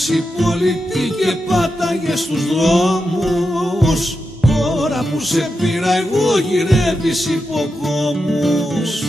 εξυπόλυτη και πάταγες στους δρόμους. Τώρα που σε πήρα εγώ γυρεύεις υποκόμους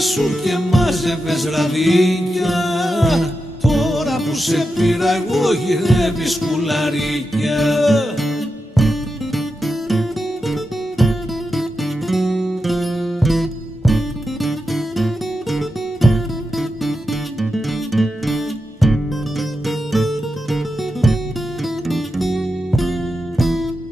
σου και μάζευες ραδίκια. Τώρα που σε πήρα εγώ γυρεύεις κουλαρίκια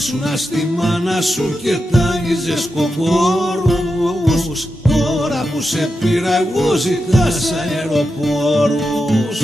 Ήσουνα στη μάνα σου και τάγιζες κοκόρους Τώρα που σε πήρα εγώ ζητάς αεροπόρους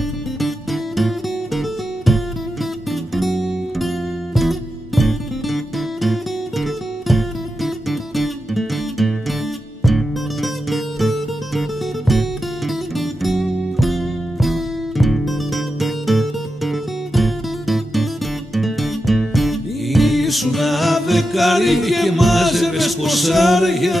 Ήσουνα δεκάρι και μάζευες κοσάρια.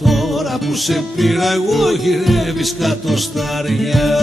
Τώρα που σε πήρα εγώ γυρεύεις κατοστάρια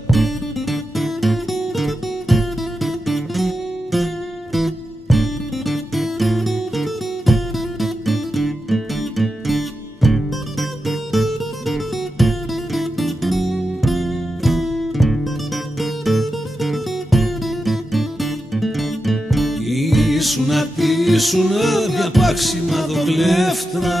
Ήσουνα τι ήσουνα μια πάξιμα δοκλέφτρα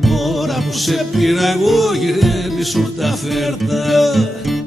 Τώρα που σε πήρα εγώ γυρεύεις ουρταφέρτα Ήσουνα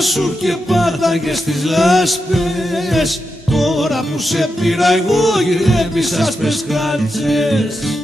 σου και πάταγες στις λάσπες. Τώρα που σε πήρα εγώ γυρεύεις άσπρες κάλτσες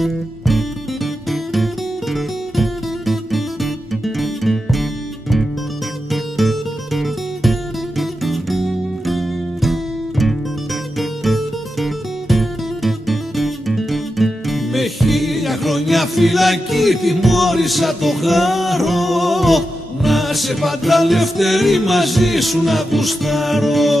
φυλακή τιμώρησα το χάρο Να σε πάντα λευτερή μαζί σου να γουστάρω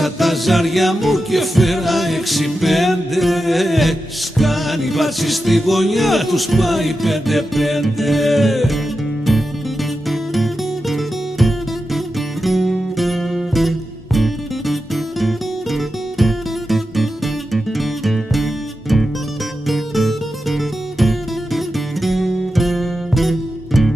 Κούνησα τα ζάρια μου και φέρα έξι πέντε. Σκάνει μπάτσι στη γωνιά τους πάει πέντε πέντε